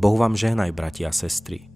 Boh vám žehnaj, bratia a sestry.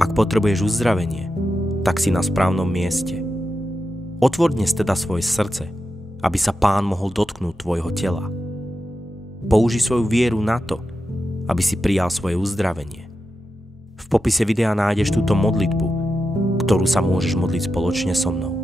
Ak potrebuješ uzdravenie, tak si na správnom mieste. Otvor dnes teda svoje srdce, aby sa pán mohol dotknúť tvojho tela. Použi svoju vieru na to, aby si prijal svoje uzdravenie. V popise videa nájdeš túto modlitbu, ktorú sa môžeš modliť spoločne so mnou.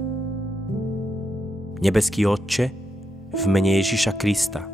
Nebeský Otče, v mene Ježiša Krista,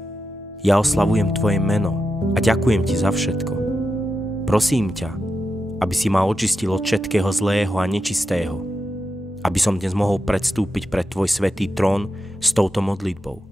ja oslavujem Tvoje meno a ďakujem Ti za všetko. Prosím ťa, aby si ma očistil od všetkého zlého a nečistého, aby som dnes mohol predstúpiť pred Tvoj svetý trón s touto modlitbou.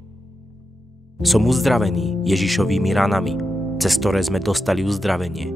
Som uzdravený Ježišovými ranami, cez ktoré sme dostali uzdravenie.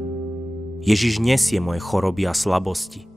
Ježiš nesie moje choroby a slabosti.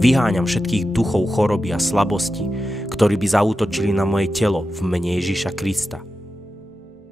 Vyháňam všetkých duchov choroby a slabosti, ktorí by zautočili na moje telo v mene Ježiša Krista.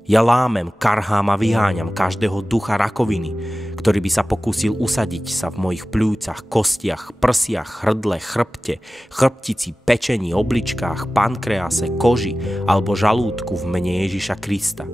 Ja lámem, karhám a vyháňam každého ducha rakoviny, ktorý by sa pokúsil usadiť sa v mojich pľúcach, kostiach, prsiach, hrdle, chrbte, chrbtici, pečení, obličkách, pankrease, koži alebo žalúdku v mene Ježiša Krista.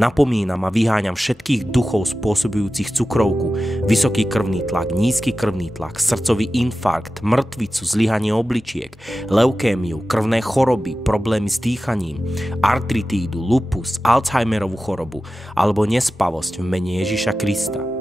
Napomínam a vyháňam všetkých duchov spôsobujúcich cukrovku, vysoký krvný tlak, nízky krvný tlak, srdcový infarkt, mŕtvicu, zlyhanie obličiek, leukémiu, krvné choroby, problémy s dýchaním, artritídu, lupus, Alzheimerovú chorobu alebo nespavosť v mene Ježiša Krista.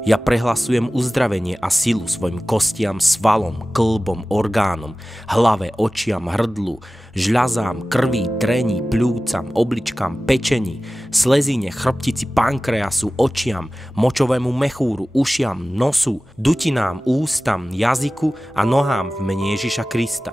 Ja prehlasujem uzdravenie a silu svojim kostiam, svalom, klbom, orgánom, hlave, očiam, hrdlu, žľazám, krvi, trení, pľúcam, obličkám, pečení, slezine, chrbtici, pankreasu, očiam, močovému mechúru, ušiam, nosu, dutinám, ústam, jazyku a nohám v mene Ježiša Krista.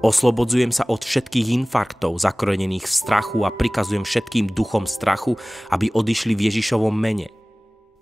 Oslobodzujem sa od všetkých infarktov zakrojených v strachu a prikazujem všetkým duchom strachu, aby odišli v Ježišovom mene –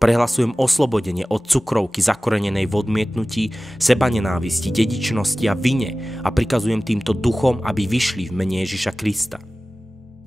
Prehlasujem oslobodenie od cukrovky zakorenenej v odmietnutí, seba nenávisti, dedičnosti a vine a prikazujem týmto duchom, aby vyšli v mene Ježiša Krista.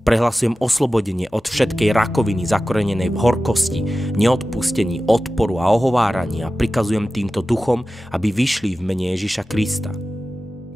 Prehlasujem oslobodenie od všetkej rakoviny zakorenenej v horkosti, neodpustení, odporu a ohováraní a prikazujem týmto duchom, aby vyšli v mene Ježiša Krista.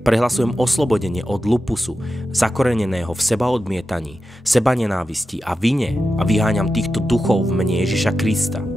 Prehlasujem oslobodenie od lupusu, zakoreneného v seba odmietaní, seba nenávisti a vine a vyháňam týchto duchov v mene Ježiša Krista.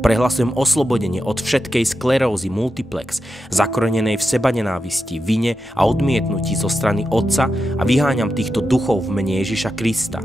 Prehlasujem oslobodenie od všetkej sklerózy multiplex, zakorenenej v seba nenávisti, vine a odmietnutí zo strany Otca a vyháňam týchto duchov v mene Ježiša Krista.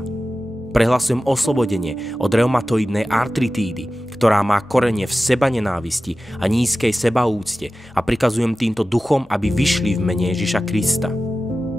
Prehlasujem oslobodenie od reumatoidnej artritídy, ktorá má korenie v seba nenávisti a nízkej sebaúcte a prikazujem týmto duchom, aby vyšli v mene Ježiša Krista.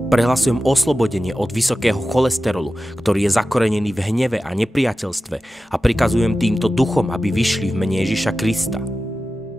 Prehlasujem oslobodenie od vysokého cholesterolu, ktorý je zakorenený v hneve a nepriateľstve a prikazujem týmto duchom, aby vyšli v mene Ježiša Krista.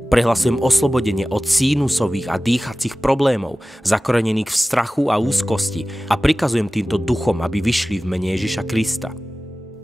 Prehlasujem oslobodenie od sínusových a dýchacích problémov, zakorenených v strachu a úzkosti a prikazujem týmto duchom, aby vyšli v mene Ježiša Krista.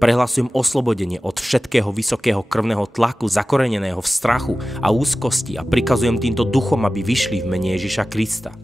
Prehlasujem oslobodenie od všetkého vysokého krvného tlaku zakoreneného v strachu a úzkosti a prikazujem týmto duchom, aby vyšli v mene Ježiša Krista.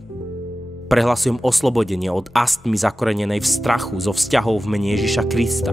Prehlasujem oslobodenie od astmy zakorenenej v strachu zo vzťahov v mene Ježiša Krista.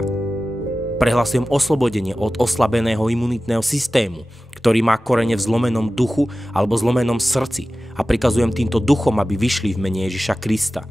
Prehlasujem oslobodenie od oslabeného imunitného systému, ktorý má korene v zlomenom duchu alebo zlomenom srdci a prikazujem týmto duchom, aby vyšli v mene Ježiša Krista.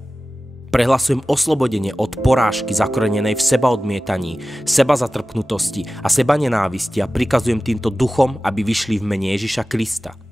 Prehlasujem oslobodenie od porážky zakorenenej v seba odmietaní, seba zatrpknutosti a seba nenávisti a prikazujem týmto duchom, aby vyšli v mene Ježiša Krista.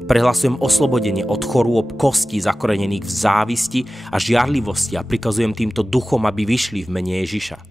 Prehlasujem oslobodenie od chorôb kostí zakorenených v závisti a žiarlivosti a prikazujem týmto duchom, aby vyšli v mene Ježiša.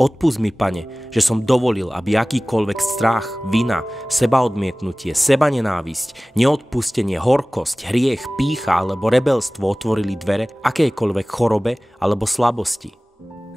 Odpust mi, pane, že som dovolil, aby akýkoľvek strach, vina, sebaodmietnutie, seba nenávisť, neodpustenie, horkosť, hriech, pícha alebo rebelstvo otvorili dvere akejkoľvek chorobe alebo slabosti.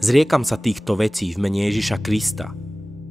Zriekam sa týchto vecí v mene Ježiša Krista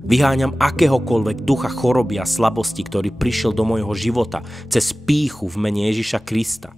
Vyháňam akéhokoľvek ducha choroby a slabosti, ktorý prišiel do môjho života cez píchu v mene Ježiša Krista.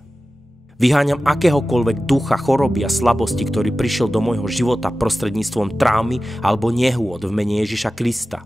Vyháňam akéhokoľvek ducha choroby a slabosti, ktorý prišiel do môjho života prostredníctvom traumy alebo nehôd v mene Ježiša Krista.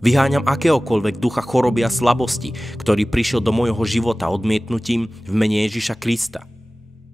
Vyháňam akéhokoľvek ducha choroby a slabosti, ktorý prišiel do môjho života odmietnutím v mene Ježiša Krista.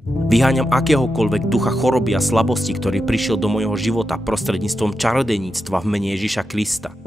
Vyháňam akéhokoľvek ducha choroby a slabosti, ktorý prišiel do môjho života prostredníctvom čarodeníctva v mene Ježiša Krista.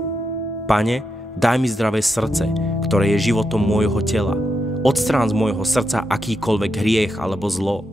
Pane, daj mi zdravé srdce, ktoré je životom môjho tela. Odstrán z môjho srdca akýkoľvek hriech alebo zlo.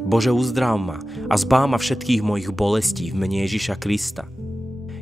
Bože, uzdrav ma a zbáv ma všetkých mojich bolestí v mene Ježiša Krista.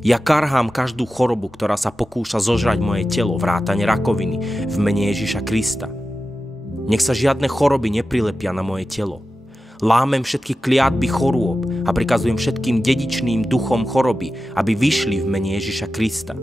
Ja karhám každú chorobu, ktorá sa pokúša zožrať moje telo, vrátane rakoviny, v mene Ježiša Krista. Nech sa žiadne choroby neprilepia na moje telo. Lámem všetky kliatby chorôb a prikazujem všetkým dedičným duchom choroby, aby vyšli v mene Ježiša Krista.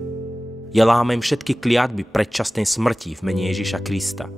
Ja lámem všetky kliatby predčasnej smrti v mene Ježiša Krista.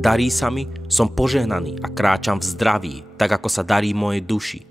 Darí sa mi, som požehnaný a kráčam v zdraví, tak ako sa darí moje duši.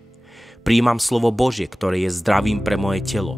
Príjmam slovo Božie, ktoré je zdravím pre moje telo.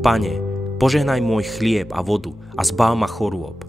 Pane, požehnaj môj chlieb a vodu a zbav ma chorôb.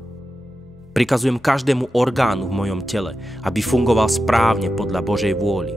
Prikazujem každému orgánu v mojom tele, aby fungoval správne podľa Božej vôli.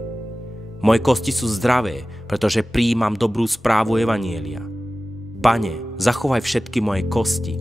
Moje kosti sú zdravé, pretože príjmam dobrú správu Evanielia. Pane, zachovaj všetky moje kosti,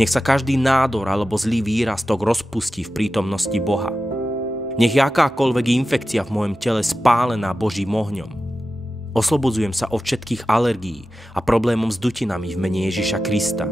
nech sa každý nádor alebo zlý výrastok rozpustí v prítomnosti Boha. Nech je akákoľvek infekcia v mojom tele spálená Božím ohňom. Oslobodzujem sa od všetkých alergií a problémom s dutinami v mene Ježiša Krista.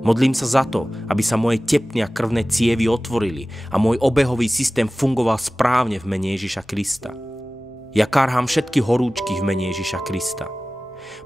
Modlím sa za to, aby sa moje tepny a krvné cievy otvorili a môj obehový systém fungoval správne v mene Ježiša Krista. Ja karhám všetky horúčky v mene Ježiša Krista.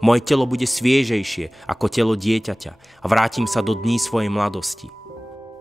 Moje telo bude sviežejšie ako telo dieťaťa a vrátim sa do dní svojej mladosti.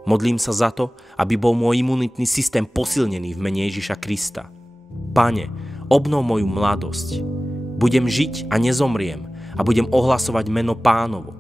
Modlím sa za to, aby bol môj imunitný systém posilnený v mene Ježiša Krista. Pane, obnov moju mladosť. Budem žiť a nezomriem a budem ohlasovať meno pánovo.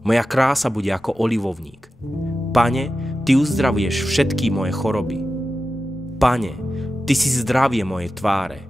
Moja krása bude ako olivovník. Pane, Ty uzdravuješ všetky moje choroby. Pane, Ty si zdravie mojej tváre.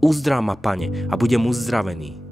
Uzdrav ma, Pane, a budem uzdravený.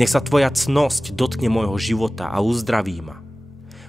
Nech sa tvoja cnosť dotkne môjho života a uzdraví ma.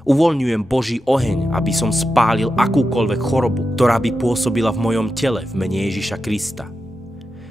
Uvoľňujem Boží oheň, aby som spálil akúkoľvek chorobu, ktorá by pôsobila v mojom tele v mene Ježiša Krista.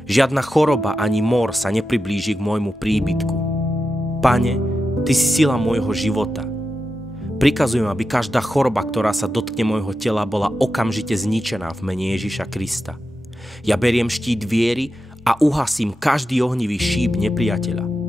Žiadna choroba ani mor sa nepriblíži k môjmu príbytku. Pane, Ty si sila môjho života. Prikazujem, aby každá choroba, ktorá sa dotkne môjho tela, bola okamžite zničená v mene Ježiša Krista. Ja beriem štít viery a uhasím každý ohnivý šíp nepriateľa.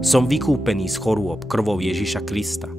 Som vykúpený z chorôb krvou Ježiša Krista.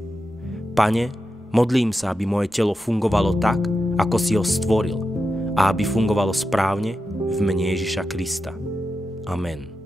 Pane, modlím sa, aby moje telo fungovalo tak, ako si ho stvoril a aby fungovalo správne v mene Ježiša Krista. Amen.